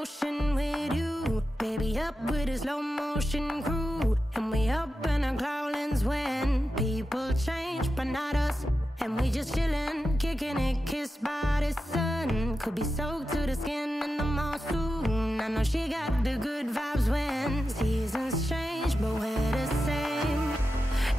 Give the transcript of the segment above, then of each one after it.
with you. Baby, up with a slow motion crew. And we up in our growlings when people change, but not us. And we just chillin', kicking it, kissed by the sun. Could be soaked to the skin in the moss soon. I know she got the good vibes when seasons change, but we're the same.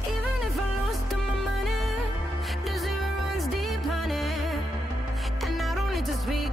Even if I lost all my money, the zero runs deep, honey. And I don't need to speak,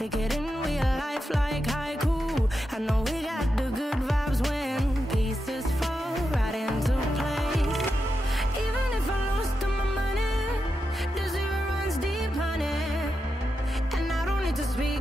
Take it in, real life like haiku. I know we got the good vibes when pieces fall right into place. Even if I lose to my money, the zero runs deep, honey. And I don't need to speak.